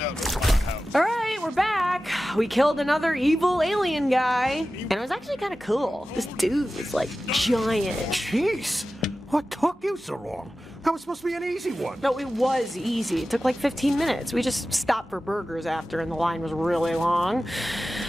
Alright, we're back. We killed another evil alien guy. And it was actually kind of cool. This dude was like giant. Jeez, what took you so long? That was supposed to be an easy one. No, it was easy. It took like 15 minutes. We just stopped for burgers after, and the line was really long.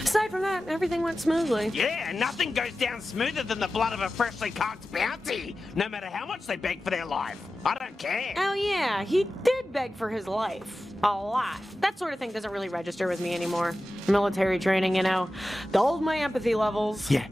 Aside from that, everything went smoothly. Yeah, nothing goes down smoother than the blood of a freshly cocked bounty, no matter how much they beg for their life. I don't care. Oh, yeah, he did beg for his life. A lot. That sort of thing doesn't really register with me anymore. Military training, you know, dulled my empathy levels. Yeah,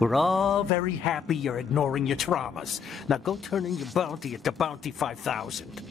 we're all very happy you're ignoring your traumas. Now go turn in your bounty at the Bounty 5000.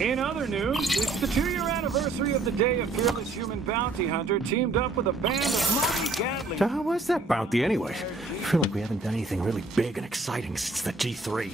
In other news, it's the two-year anniversary of the day a fearless human bounty hunter teamed up with a band of Marty Gatling. So how was that bounty anyway? I feel like we haven't done anything really big and exciting since the G3.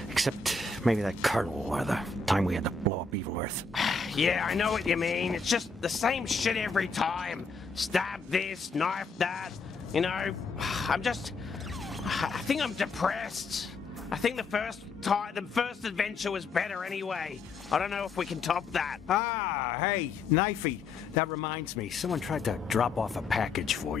Except maybe that Colonel or the time we had to blow up Evil Earth. Yeah, I know what you mean. It's just the same shit every time. Stab this, knife that. You know, I'm just. I think I'm depressed. I think the first time, the first adventure was better anyway. I don't know if we can top that. Ah, hey, Knifey. That reminds me, someone tried to drop off a package for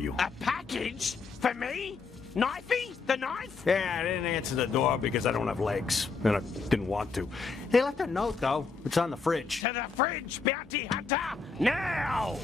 you. A package for me? Knifey? The knife? Yeah, I didn't answer the door because I don't have legs. And I didn't want to. They left a note, though. It's on the fridge. To the fridge, bounty hunter! Now!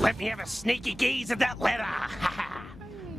Let me have a sneaky gaze at that letter!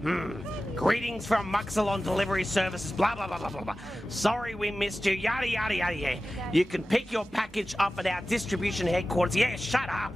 Hmm. Greetings from Muxalon Delivery Services, blah, blah, blah, blah, blah, blah. Sorry we missed you, yada, yada, yada, yeah. You can pick your package up at our distribution headquarters. Yeah, shut up.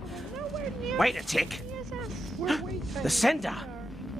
Wait a tick. the sender.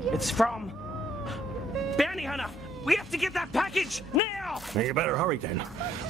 It's from... Bounty Hunter. We have to get that package now! Now you better hurry then.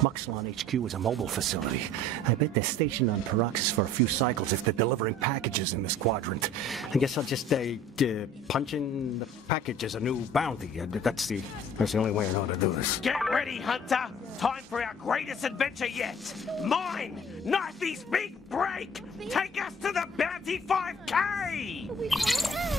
Muxalon HQ is a mobile facility. I bet they're stationed on Peroxus for a few cycles if they're delivering packages in this quadrant. I guess I'll just uh, uh, punch in the package as a new bounty. Uh, that's the that's the only way I know how to do this. Get ready, Hunter! Time for our greatest adventure yet! Mine! Knifey's big break! Take us to the Bounty 5K!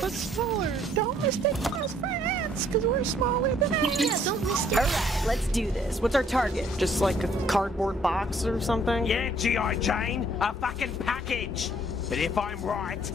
But smaller. Don't mistake us for ants, because we're smaller than ants. Yeah, don't mistake. Alright, let's do this. What's our target? Just like a cardboard box or something? Yeah, G.I. Jane, a fucking package! But if I'm right,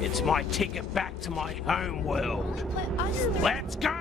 it's my ticket back to my home world. Let's go!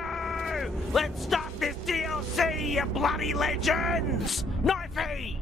Let's start this DLC, you bloody legends! Knifey!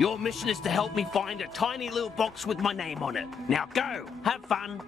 Your mission is to help me find a tiny little box with my name on it. Now go, have fun.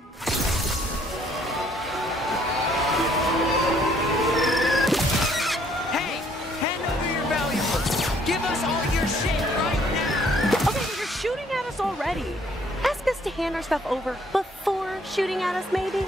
Hey, hand over your valuables. Give us all your shit right now. Okay, you're shooting at us already. Ask us to hand our stuff over before shooting at us, maybe?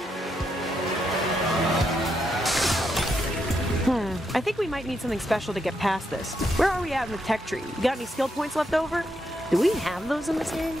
I think we might need something special to get past this. Where are we at in the tech tree? You got any skill points left over? Do we have those in this game?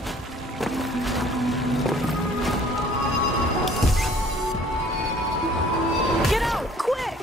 Get out, quick!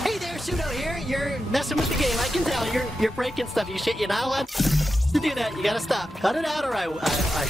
Hey there, Pseudo here. You're messing with the game. I can tell. You're you're breaking stuff. You shit. You're not allowed to do that. You gotta stop. Cut it out, or I I, I,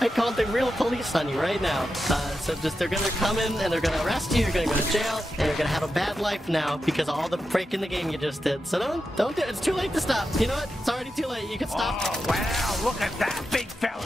I called the real police on you right now. Uh, so just they're gonna come in and they're gonna arrest you. You're gonna go to jail and you're gonna have a bad life now because of all the breaking the game you just did. So don't don't do it. It's too late to stop. You know what? It's already too late. You can stop. Oh, wow, look at that big fella.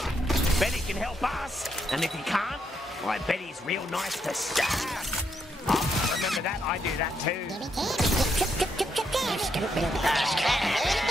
Bet he can help us. And if he can't, well, I bet he's real nice to stab. Oh, remember that? I do that too.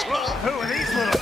Whoa, who are these little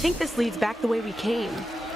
this leads back the way we came.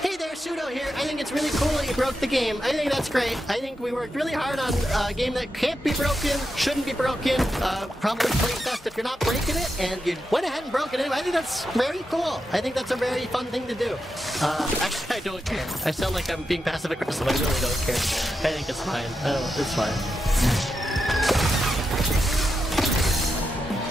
Hey there, Pseudo here. I think it's really cool that you broke the game. I think that's great. I think we worked really hard on a game that can't be broken, shouldn't be broken. Uh, probably best if you're not breaking it, and you went ahead and broke it anyway. I think that's very cool. I think that's a very fun thing to do. Uh, actually, I don't care. I sound like I'm being passive aggressive. I really don't care. I think it's fine. It's fine.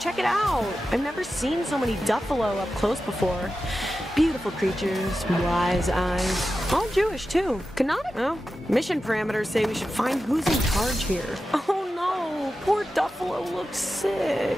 Check it out! I've never seen so many Duffalo up close before. Beautiful creatures, wise eyes. All Jewish, too. Canonic. Well, mission parameters say we should find who's in charge here. Oh no, poor Duffalo looks sick.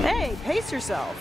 Hey, pace yourself.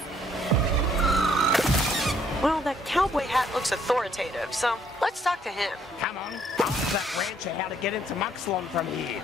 Well, that cowboy hat looks authoritative, so let's talk to him. Come on, ask that rancher how to get into Muxalon from here.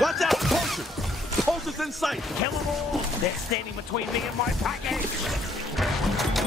Watch out! Poachers! Poachers in sight! Kill them all! They're standing between me and my package!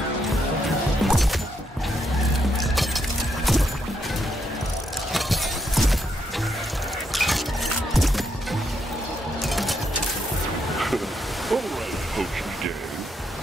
Alright, Poacher Gang.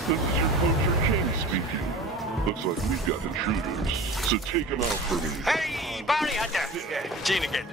This is your Poacher King speaking. Looks like we've got intruders, so take them out for me. Hey, bounty hunter! Yeah, Gene again.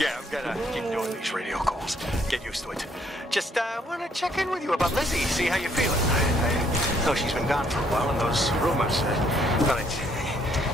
Yeah, I'm gonna keep doing these radio calls. Get used to it. Just uh, want to check in with you about Lizzie, see how you're feeling. I, I know she's been gone for a while, and those rumors, uh, well, it's,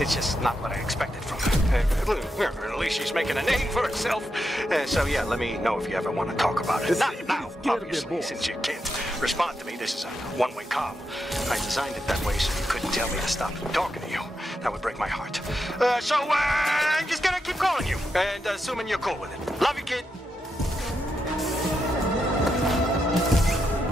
it's just not what I expected from her. Uh, at least she's making a name for herself. Uh, so yeah, let me know if you ever want to talk about it. Not now, obviously, since you can't respond to me. This is a one-way call. I designed it that way so you couldn't tell me to stop talking to you. That would break my heart. Uh, so uh, I'm just gonna keep calling you, and assuming you're cool with it. Love you, kid.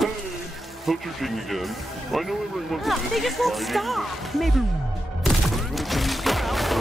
Hey, Poacher King again. I know everyone's a Ah, they just won't fighting, stop. Maybe.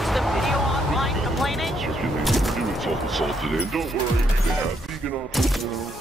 the video online complaining? You think we're doing salt and salt today, and don't worry, they have vegan options now.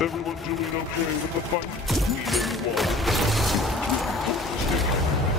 Everyone doing okay with the fight? We didn't want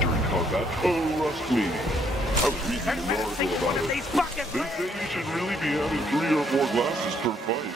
during combat. Oh, Rust me. I was reading Turn an around and article see about one it. these! They say you should really be having three or four glasses per fight.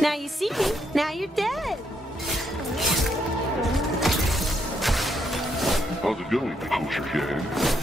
Now you see me. Now you're dead. How's it going, Poacher Gang?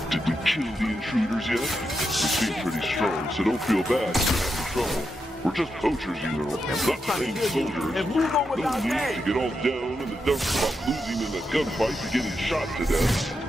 Did we kill the intruders yet? They seem pretty strong, so don't feel bad if you're having trouble. We're just poachers, you know, not trained soldiers. And move on No need to get all down in the dumps about losing in a gunfight and getting shot to death.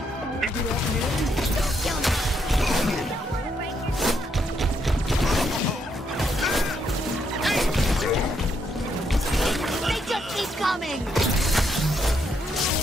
Coming!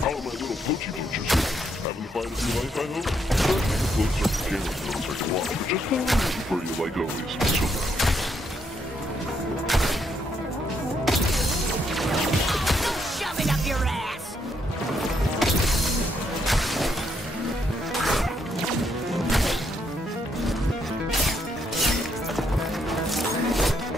How are my little poachy poachers? Having the fight of your life, I hope? Camera so it's hard to watch, but just rooting for you like always. So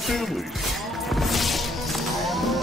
family.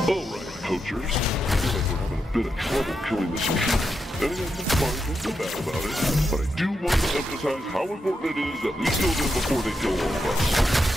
Alright, poachers. Feels like we're having a bit of trouble killing this. And again, that's fine, don't feel bad about it. But I do want to emphasize how important it is that we kill them before they kill all of us.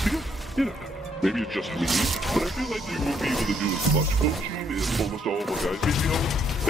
Because, you know, maybe it's just me, but I feel like we won't be able to do as much coaching as almost all of our guys be.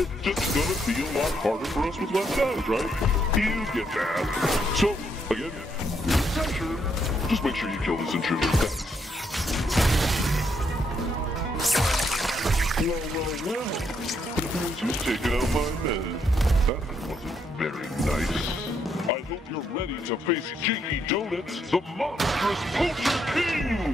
It's just gonna be a lot harder for us with less guys, right? You get that. So,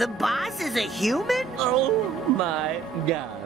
The boss is a human? Oh my god.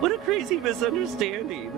What a crazy misunderstanding.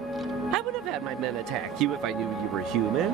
I would have had my men attack you if I knew you were human.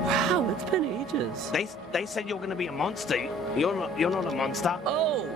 Wow, it's been ages. They they said you're gonna be a monster. You're not you're not a monster. Oh,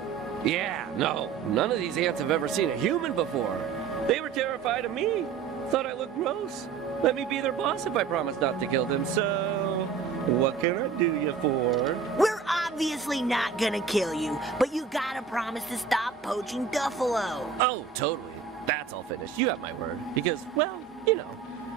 yeah, no. None of these ants have ever seen a human before. They were terrified of me. Thought I looked gross. Let me be their boss if I promise not to kill them, so. What can I do you for? We're obviously not gonna kill you, but you gotta promise to stop poaching Duffalo. Oh, totally. That's all finished. You have my word. Because, well, you know,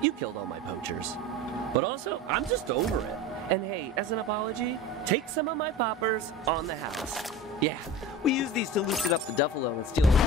you killed all my poachers. But also, I'm just over it. And hey, as an apology, take some of my poppers on the house. Yeah, we use these to loosen up the Duffalo and steal the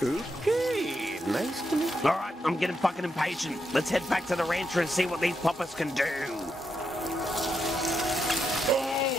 cargo. Okay, nice to meet you. All right, I'm getting fucking impatient. Let's head back to the rancher and see what these poppers can do.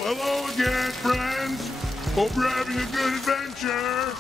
Hello again, friends! Hope you're having a good adventure!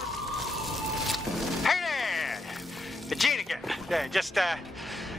Hey there! Gene again. Yeah, just uh,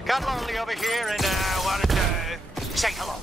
got lonely over here and uh, wanted to say hello.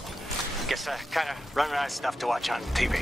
Guess uh, kind of run out of stuff to watch on TV.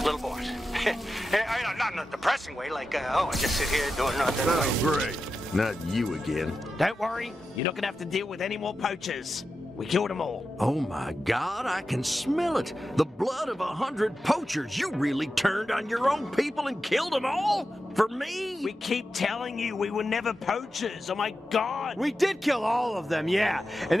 A little bored. I know, not in a depressing way, like, uh, oh, I just sit here doing nothing. Oh, great. Not you again. Don't worry, you're not gonna have to deal with any more poachers. We killed them all. Oh my god, I can smell it. The blood of a hundred poachers. You really turned on your own people and killed them all? For me? We keep telling you we were never poachers. Oh my god. We did kill all of them, yeah. And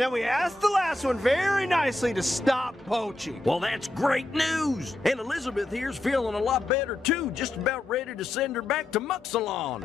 then we asked the last one very nicely to stop poaching. Well, that's great news. And Elizabeth here's feeling a lot better too, just about ready to send her back to Muxalon.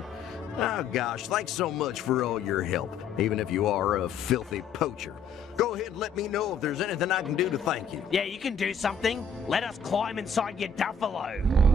Oh gosh, thanks so much for all your help, even if you are a filthy poacher. Go ahead and let me know if there's anything I can do to thank you. Yeah, you can do something. Let us climb inside your Duffalo.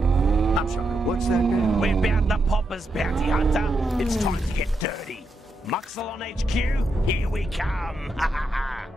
I'm sorry, what's that now? We're bound the poppers, bounty hunter. It's time to get dirty. Muxalon HQ, here we come.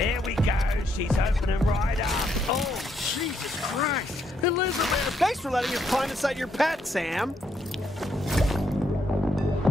There we go. She's opening right up. Oh, Jesus Christ. Elizabeth, thanks for letting us climb inside your pet, Sam.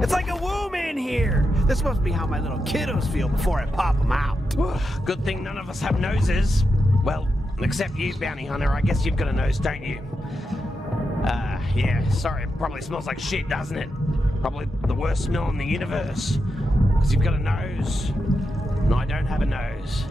It's like a womb in here. This must be how my little kiddos feel before I pop them out. Good thing none of us have noses. Well, except you, bounty hunter. I guess you've got a nose, don't you? Uh, yeah, sorry. Probably smells like shit, doesn't it? Probably the worst smell in the universe. Because you've got a nose. And I don't have a nose.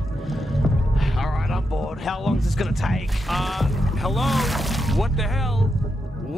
All right, I'm bored. How long's this gonna take? Uh, hello? What the hell?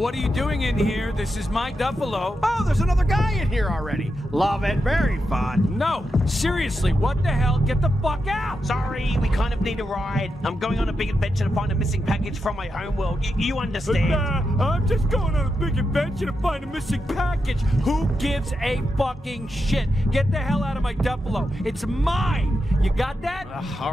What are you doing in here? This is my Duffalo. Oh, there's another guy in here already. Love it. Very fun. No, seriously, what the hell? Get the fuck out! Sorry, we kind of need a ride. I'm going on a big adventure to find a missing package from my homeworld. Y- you understand? Uh, I'm just going on a big adventure to find a missing package. Who gives a fucking shit? Get the hell out of my Duffalo. It's mine. You got that? Ugh, all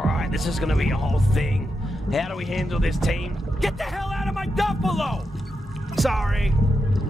right, this is gonna be a whole thing. How do we handle this, team? Get the hell out of my Duffalo! Sorry.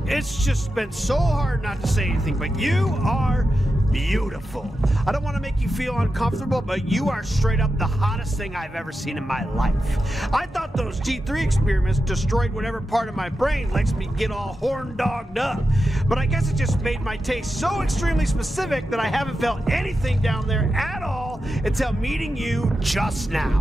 It's just been so hard not to say anything, but you are beautiful. I don't want to make you feel uncomfortable, but you are straight up the hottest thing I've ever seen in my life. I thought those G3 experiments destroyed whatever part of my brain lets me get all horn dogged up. But I guess it just made my taste so extremely specific that I haven't felt anything down there at all until meeting you just now.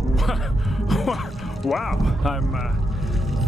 wow, I'm uh,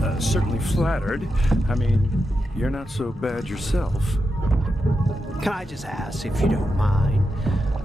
uh, certainly flattered. I mean, you're not so bad yourself. Can I just ask, if you don't mind,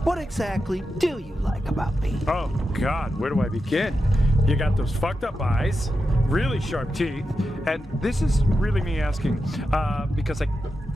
what exactly do you like about me? Oh, God, where do I begin? You got those fucked up eyes, really sharp teeth, and this is really me asking, uh, because I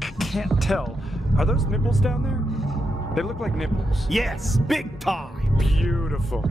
c- can't tell. Are those nipples down there? They look like nipples. Yes, big time. Beautiful.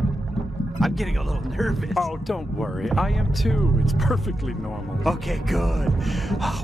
I'm getting a little nervous. Oh, don't worry. I am too. It's perfectly normal. Okay, good.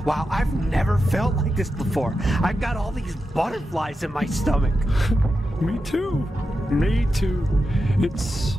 Wow, I've never felt like this before. I've got all these butterflies in my stomach. Me too. Me too. It's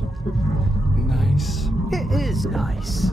nice. It is nice.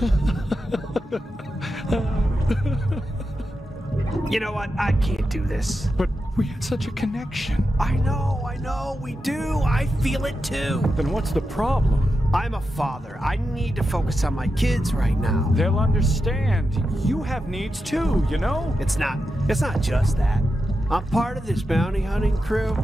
you know what? I can't do this. But we had such a connection. I know, I know, we do. I feel it too. Then what's the problem? I'm a father. I need to focus on my kids right now. They'll understand. You have needs too, you know? It's not it's not just that. I'm part of this bounty hunting crew.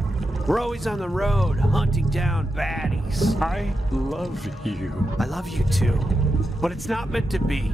We're always on the road hunting down baddies. I love you. I love you too. But it's not meant to be.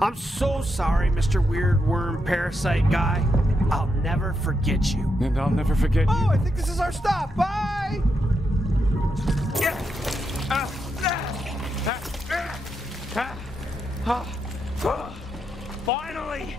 I'm so sorry, Mr. Weird Worm Parasite Guy. I'll never forget you. And I'll never forget Oh, you. I think this is our stop. Bye! Ah. Ah. Ah. Finally!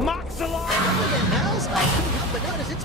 Muxalon! House, I couldn't help but notice it's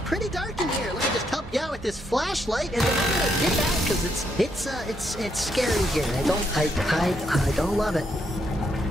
pretty dark in here. Let me just help you out with this flashlight, and then I'm gonna get out because it's it's uh it's it's scary here. I don't I I I don't love it.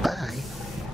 Bye.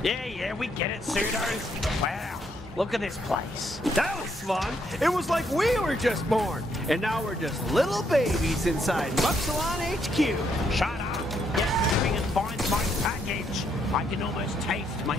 Yeah, yeah, we get it, Pseudos. Wow, look at this place. That was fun. It was like we were just born. And now we're just little babies inside Muxalon HQ. Shut up! Get moving and find my package. I can almost taste my.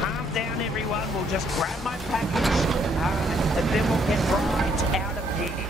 Calm down, everyone. We'll just grab my package, and then we'll get right out of here.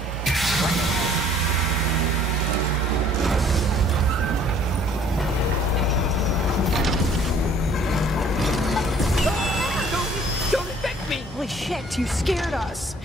Don't affect me! Holy shit, you scared us.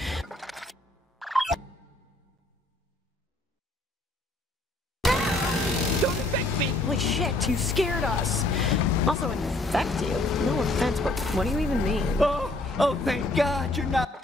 Oh, thank God you're not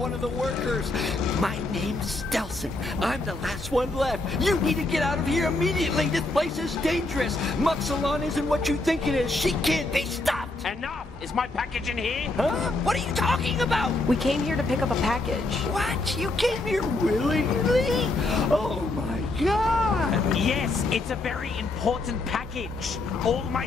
one of the workers. My name's Stelson. I'm the last one left. You need to get out of here immediately. This place is dangerous. Muxalon isn't what you think it is. She can't be stopped. Enough! Is my package in here? Huh? What are you talking about? We came here to pick up a package. What? You came here willingly? Oh my God! Yes, it's a very important package. All my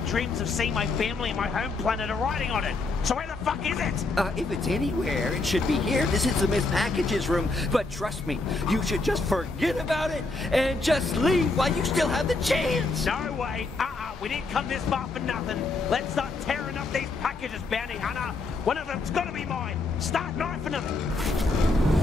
dreams of seeing my family and my home planet are riding on it. So where the fuck is it? Uh, if it's anywhere, it should be here. This is the Miss Packages room. But trust me, you should just forget about it and just leave while you still have the chance. No way. Uh-uh. We didn't come this far for nothing. Let's start tearing up these packages, bounty hunter. One of them's gotta be mine. Start knifing them.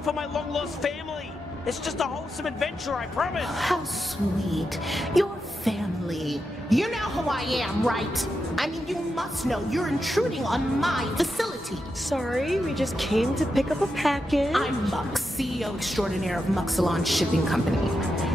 Looking for my long lost family. It's just a wholesome adventure, I promise. How sweet. Your family. You know who I am, right? I mean, you must know you're intruding on my facility. Sorry, we just came to pick up a package. I'm Mux, CEO extraordinaire of Muxalon Shipping Company.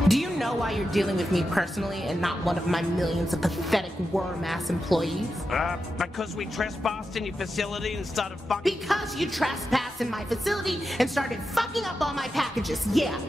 Do you know why you're dealing with me personally and not one of my millions of pathetic worm-ass employees? Uh, because we trespassed in your facility and started fucking. Because you trespassed in my facility and started fucking up all my packages, yeah.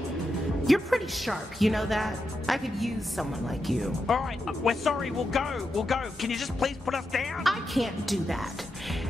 You're pretty sharp, you know that? I could use someone like you. Alright, uh, we're sorry, we'll go, we'll go. Can you just please put us down? I can't do that.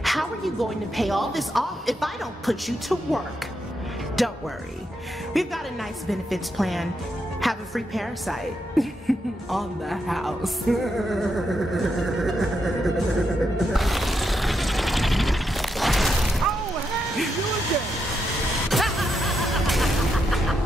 How are you going to pay all this off if I don't put you to work? Don't worry. We've got a nice benefits plan. have a free parasite on the house.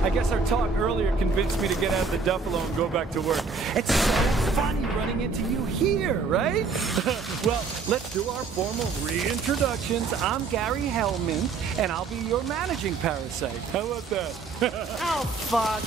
I guess our talk earlier convinced me to get out of the Duffalo and go back to work. It's so funny running into you here, right? well, let's do our formal reintroductions. I'm Gary Hellman, and I'll be your managing parasite. How about that? oh, fuck.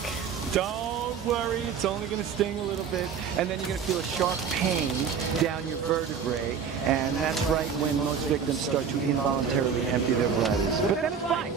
Don't worry, it's only gonna sting a little bit, and then you're gonna feel a sharp pain down your vertebrae, and that's right when most victims start to involuntarily empty their bladders. But then it's fine.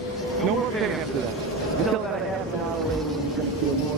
No more pain after that. Until about a half an hour later, when you're gonna feel more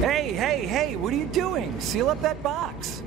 Hey, hey, hey, what are you doing? Seal up that box.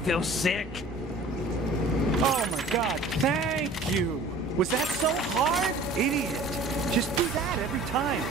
I feel sick. Oh my god, thank you. Was that so hard? Idiot. Just do that every time.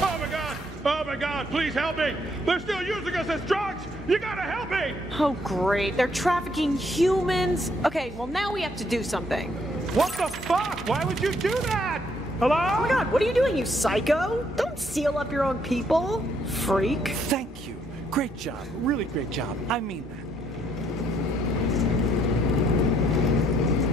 Oh my god! Oh my god, please help me! They're still using us as drugs! You gotta help me! Oh, great. They're trafficking humans. Okay, well, now we have to do something. What the fuck? Why would you do that? Hello? Oh my god, what are you doing, you psycho? Don't seal up your own people, freak. Thank you. Great job. Really great job. I mean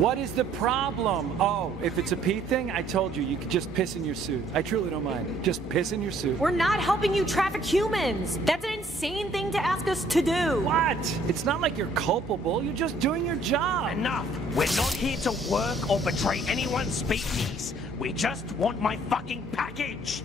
What is the problem? Oh, if it's a pee thing, I told you, you could just piss in your suit. I truly don't mind. Just piss in your suit. We're not helping you traffic humans. That's an insane thing to ask us to do. What? It's not like you're culpable. You're just doing your job. Enough. We're not here to work or betray anyone's species. We just want my fucking package.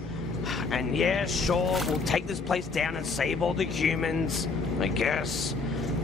And yeah, sure, we'll take this place down and save all the humans. I guess.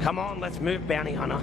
Come on, let's move, bounty hunter.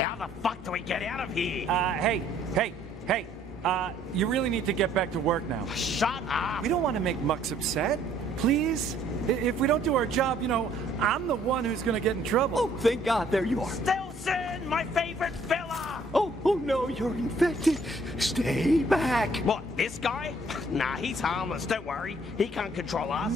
How the fuck do we get out of here? Uh, hey, hey, hey. Uh, you really need to get back to work now. Shut up! We don't want to make Mux upset. Please? I- If we don't do our job, you know, I'm the one who's gonna get in trouble. Oh, thank God, there you are. Stelson, my favorite fella! Oh, oh no, you're infected. Stay back. What, this guy? Nah, he's harmless, don't worry. He can't control us.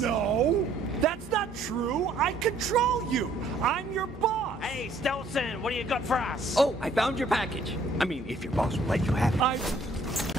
No, that's not true. I control you. I'm your boss. Hey, Stelson, what do you got for us? Oh, I found your package. I mean, if your boss will let you have it. I.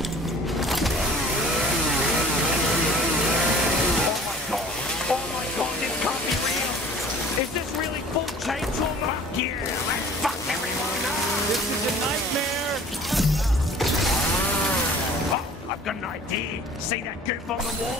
See that goof on the wall?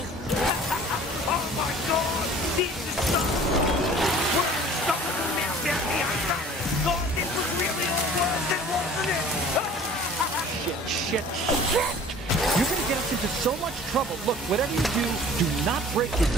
oh my god! This is so... We're unstoppable now, bounty hunter! God, this was really all worth it, wasn't it? Shit, shit, shit. You're gonna get us into so much trouble. Look, whatever you do, do not break it.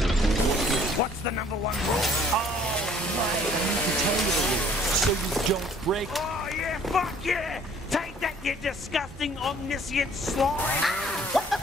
What's the number one rule? Oh, Right, I need to tell you the rules so you don't break. Oh yeah, fuck yeah! Take that, you disgusting omniscient slime! Ah! What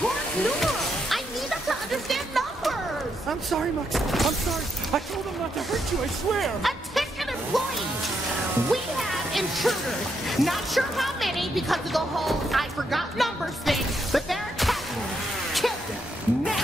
the fuck? That was my report's numeral. I need us to understand numbers. I'm sorry, Mux. I'm sorry. I told them not to hurt you, I swear. Attention employees. We have intruders. Not sure how many because of the whole I forgot numbers thing, but they're attacking me. Kill them. Now.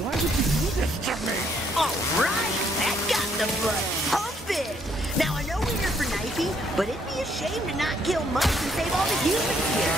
Why would you do this to me? All right, that got the blood pumping. Now I know we're here for Knifey, but it'd be a shame to not kill Mux and save all the humans here.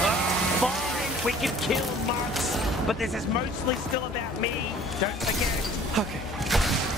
Fine, we can kill Mux, but this is mostly still about me. Don't forget. Okay.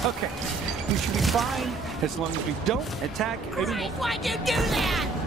Okay. We should be fine as long as we don't attack any more. Why'd you do that?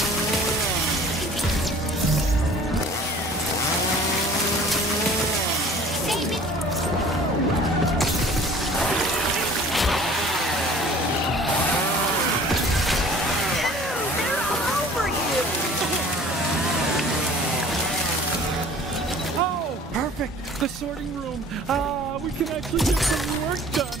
Work done.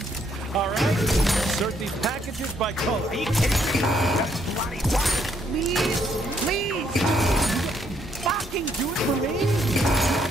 All right. insert these packages by color. Are you kidding me? That's bloody what? Please, please. Fucking do it for me.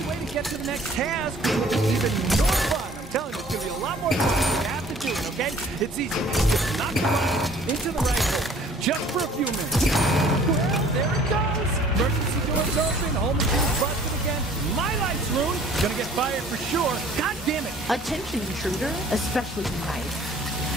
The way to get to the next task is even more fun. I'm telling you, it's gonna be a lot more fun. You have to do it, okay? It's easy. Just knock the button into the right hole, just for a few minutes. Well, there it goes. Emergency doors open. Home machine's busted again. My life's ruined. Gonna get fired for sure. God damn it. Attention, intruder, especially tonight.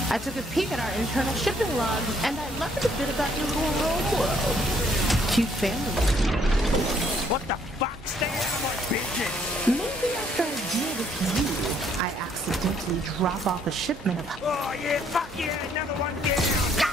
I took a peek at our internal shipping log, and I learned a bit about your little rogue world. Cute family. What the fuck? Stay out of my business. Maybe after I deal with you, I accidentally drop off a shipment of... Oh yeah, fuck yeah, another one down.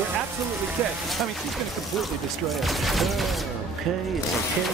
We're absolutely dead. I mean, she's gonna completely destroy us. Okay, it's okay,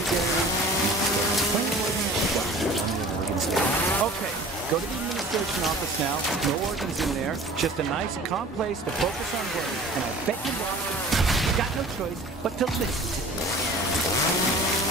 Okay, go to the administration office now. No organs in there. Just a nice, calm place to focus on work. And I bet you got no choice but to listen. This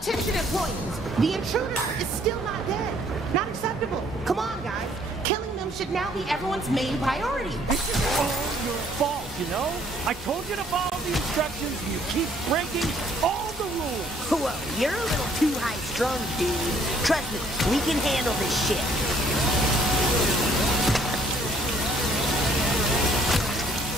Attention employees. The intruder is still not dead. Not acceptable. Come on, guys. Killing them should now be everyone's main priority. This is all your fault, you know? I told you to follow the instructions, and you keep breaking all the rules. Whoa, you're a little too high strung, dude. Trust me, we can handle this shit.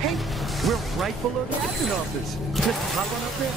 Hey, we're right below the admin office. Just hop on up there.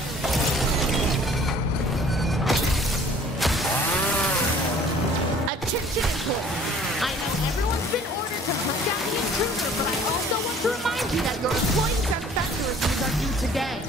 Attention employees. I know everyone's been ordered to hunt down the intruder, but I also want to remind you that your employee satisfaction reviews are due today.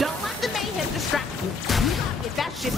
Don't let the mayhem distract you. Shit.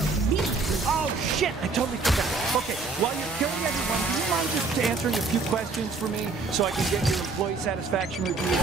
Oh, shit, I totally forgot. Okay, while you're killing everyone, do you mind just answering a few questions for me so I can get your employee satisfaction review?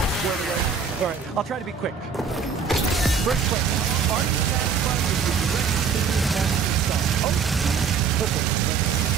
All right, I'll try to be quick. First question. Are you satisfied with the? Oh, okay.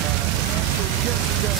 Uh, so just uh,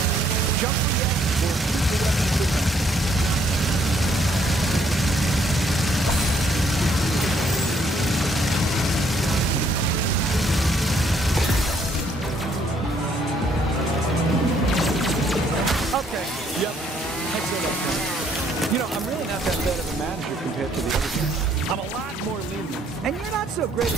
jump yes or use the weapon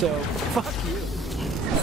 So, fuck you.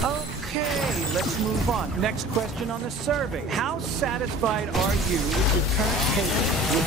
Okay, let's move on. Next question on the survey. How satisfied are you with your current payment with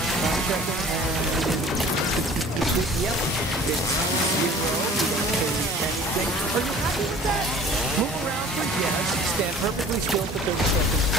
with yellow? It's zero, you don't pay anything. Are you happy with that? Move around for yes, stand perfectly still for 30 seconds.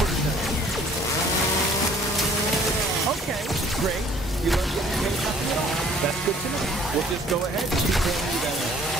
Okay, great. You learn getting paid nothing at all. That's good to know. We'll just go ahead and keep paying you that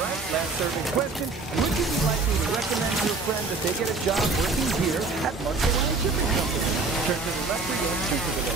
right, last survey question. Would you be likely to recommend to a friend that they get a job working here at Muxalon Shipping Company? Turn to the left for yes, turn to the no.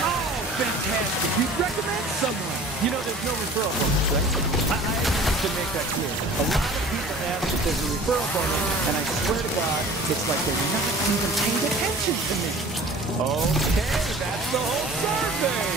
Oh, fantastic. You'd recommend someone. You know, there's no referral bonus, right? I, I need to make that clear. A lot of people ask if there's a referral bonus, and I swear to God, it's like they're not even paying attention to me. Okay, that's the whole survey.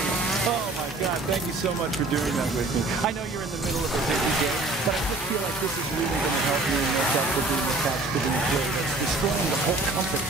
Oh my God, thank you so much for doing that with me. I know you're in the middle of a busy day, but I just feel like this is really going to help you make up for being attached to the employee that's destroying the whole company.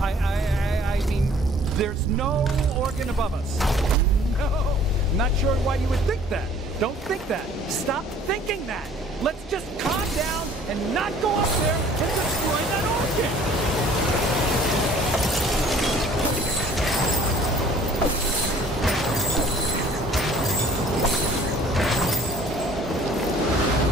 I, I, I mean, there's no organ above us. No. Not sure why you would think that. Don't think that. Stop thinking that. Let's just calm down and not go up there and destroy that organ.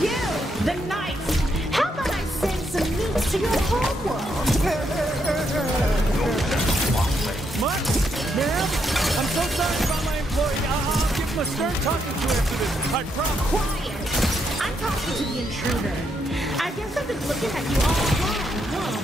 You, the knights. How about I send some meat to your homeworld? Ma'am, I'm so sorry about my employee. I'll, I'll give him a stern talking to after this. I promise. Quiet! I'm talking to the intruder. I guess I've been looking at you all along, huh?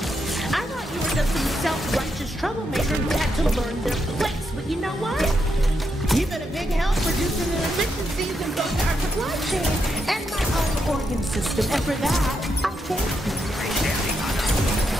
I thought you were just some self-righteous troublemaker who had to learn their place, but you know what? You've been a big help producing reducing inefficiencies in both our supply chain and my own organ system, and for that, I thank you.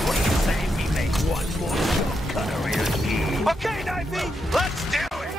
What do you say we make one more shortcut around here? Okay, Knifey, let's do it.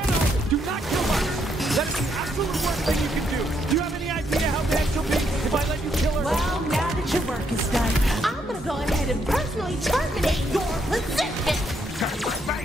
Do not kill Margaret. That is the absolute worst thing you can do. Do you have any idea how bad she'll be if I let you kill her? Well, now that your work is done, I'm gonna go ahead and personally terminate your position.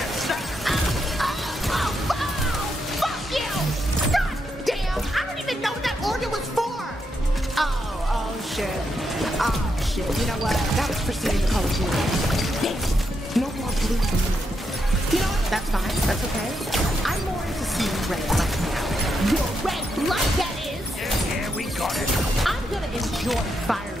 Got it. I'm gonna enjoy firing.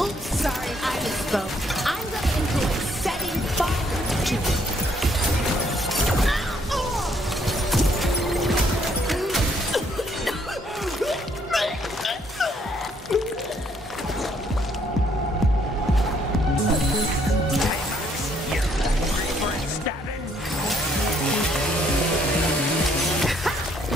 Oops, sorry, I misspoke.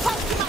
That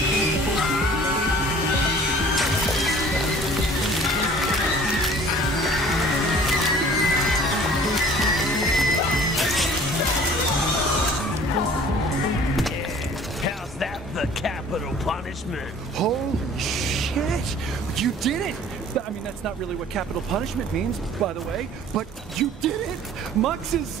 punishment means, by the way, but you did it! Mux is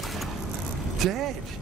dead.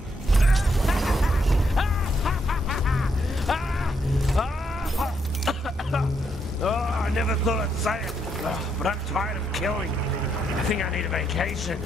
Oh, I never thought I'd say it, Oh, but I'm tired of killing. I think I need a vacation.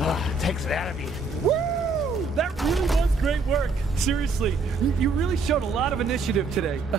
Oh, it takes it out of me. Woo! That really was great work. Seriously, you- you really showed a lot of initiative today.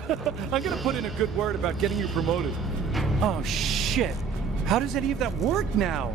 I'm gonna put in a good word about getting you promoted. Oh shit! How does any of that work now?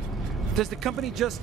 Does the company just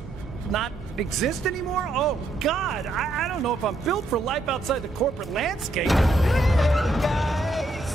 not exist anymore? Oh God, I, I don't know if I'm built for life outside the corporate landscape. hey, guys!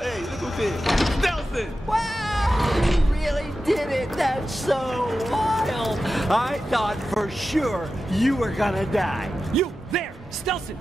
hey, look who's here. Nelson! Wow! You really did it! That's so wild! I thought for sure you were gonna die. You there, Stelson!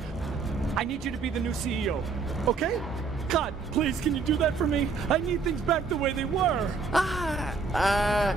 I need you to be the new CEO, okay? God, please, can you do that for me? I need things back the way they were. Ah, uh,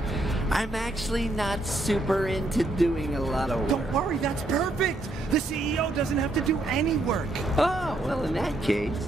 I'm actually not super into doing a lot of work. Don't worry, that's perfect. The CEO doesn't have to do any work. Oh, well, in that case.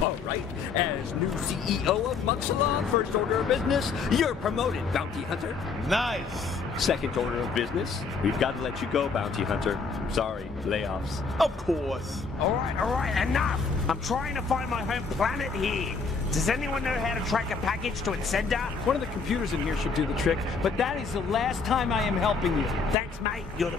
All right, as new CEO of Muxalon, first order of business, you're promoted, Bounty Hunter. Nice. Second order of business, we've got to let you go, Bounty Hunter. Sorry, layoffs. Of course. All right, all right, enough. I'm trying to find my home planet here. Does anyone know how to track a package to its sender? One of the computers in here should do the trick, but that is the last time I am helping you. Thanks, mate. You're the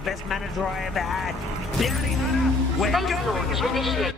best manager I ever had. Bounty Hunter, we're going.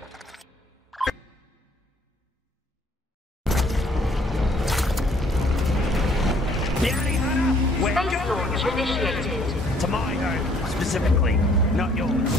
Hunter, we're going. To my home, specifically, not yours.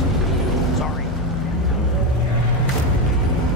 Sorry.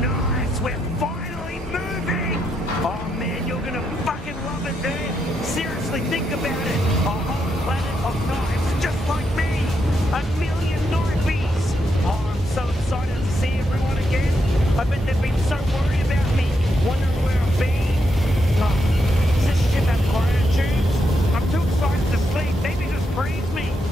Nice, we're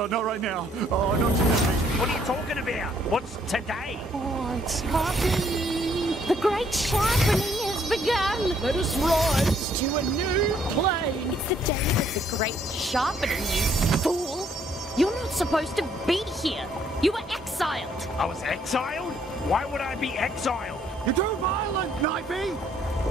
Oh, not right now. Oh, don't you miss me. What are you talking about? What's today? Oh, What's happening? The great sharpening has begun. Let us rise to a new plane. It's the day of the great sharpening, you fool. You're not supposed to be here. You were exiled. I was exiled? Why would I be exiled? You're too violent, Knifey!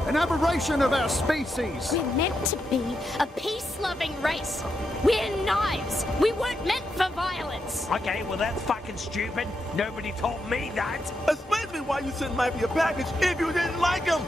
An aberration of our species. We're meant to be a peace-loving race. We're knives. We weren't meant for violence. Okay, well that's fucking stupid. Nobody told me that. Explain to me why you sent Knifey a package if you didn't like him.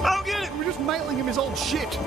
I don't get it. We're just mailing him his old shit.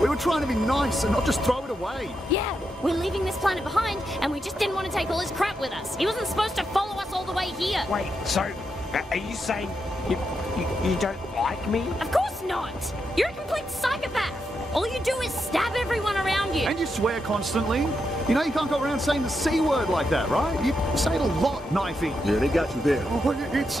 We were trying to be nice and not just throw it away. Yeah, we're leaving this planet behind, and we just didn't want to take all his crap with us. He wasn't supposed to follow us all the way here. Wait, so uh, are you saying you, you you don't like me? Of course not. You're a complete psychopath. All you do is stab everyone around you. And you swear constantly. You know you can't go around saying the C word like that, right? You say it a lot, Knifey. Yeah, they got you there. Oh, it's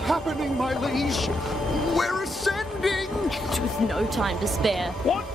happening, my liege. We're ascending. With no time to spare. What?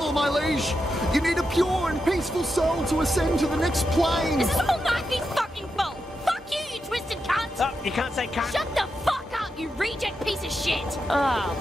Unleash! You need a pure and peaceful soul to ascend to the next plane! This is all Knifey's fucking fault! Fuck you, you twisted cunt! Oh, you can't say cunt. Shut the fuck up, you reject piece of shit! Oh,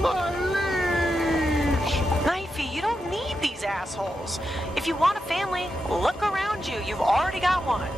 My liege! Knifey, you don't need these assholes. If you want a family, look around you. You've already got one.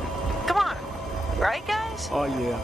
Come on. Right, guys? Oh, yeah.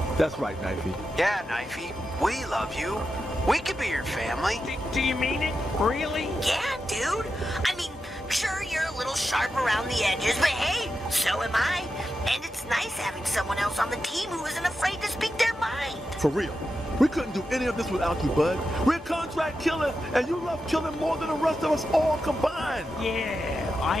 That's right, Knifey. Yeah, Knifey, we love you. We could be your family. Do you mean it? Really? Yeah, dude. I mean, sure, you're a little sharp around the edges, but hey, so am I. And it's nice having someone else on the team who isn't afraid to speak their mind. For real. We couldn't do any of this without you, bud. We're contract killers, and you love killing more than the rest of us all combined. Yeah, I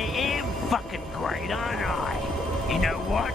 am fucking great, aren't I? You know what?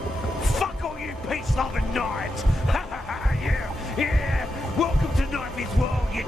Fuck all you peace-loving knights! yeah, yeah!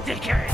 You dickheads!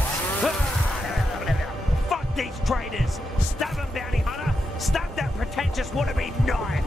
Fuck these traitors! Stab him, bounty hunter! Stab that pretentious wannabe knife!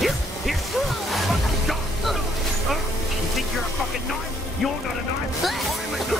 Here, here! Fucking! Uh, You think you're a fucking knife? You're not a knife! I'm a knife!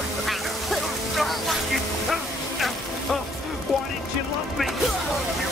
You! Why didn't you love me? Oh, you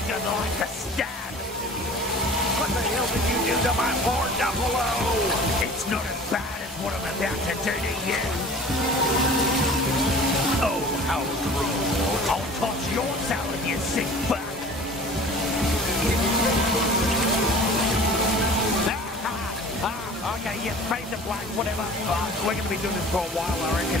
be doing this for a while, I reckon.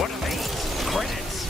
What, are these? Credits?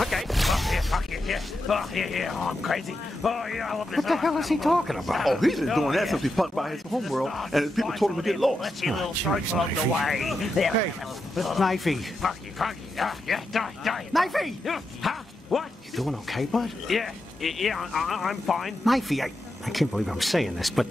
Okay. Oh, yeah, fuck yeah, yeah. Oh, yeah, yeah. Oh, I'm crazy. Oh, yeah, I love this. What the hell is he talking about? Oh, he's been doing that since he punked by his homeworld, and his people told him to get lost. Let your little throats jeez, along the Knifey. way. Hey, Knifey. Fuck you, fuck you. Ah, yeah, die, die. Knifey! Huh? What? You doing okay, bud? Yeah, yeah, I, I- I'm fine. Knifey, I, I can't believe I'm saying this, but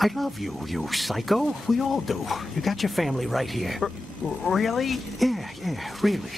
I love you, you psycho. We all do. You got your family right here. Really? Yeah, yeah, really.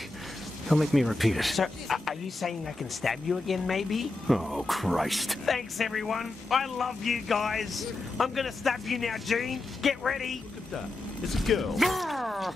Don't make me repeat it. So, a- are you saying I can stab you again, maybe? Oh, Christ. Thanks, everyone. I love you guys. I'm gonna stab you now, Gene. Get ready. Look at that. It's a girl. I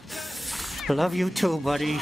love you too, buddy.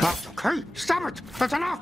Oh, okay, stop it. That's enough.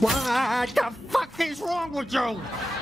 What the fuck is wrong with you?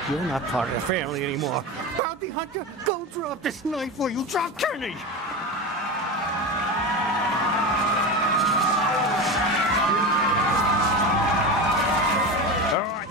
You're not part of the family anymore. Bounty Hunter, go drop this knife or you drop Kenny.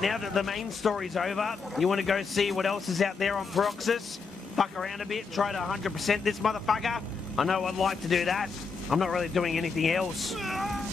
now that the main story's over, you want to go see what else is out there on Proxus? Fuck around a bit, try to 100% this motherfucker? I know I'd like to do that. I'm not really doing anything else. Ah!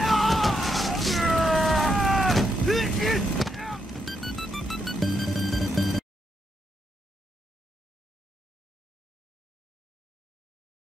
Ah! Ah!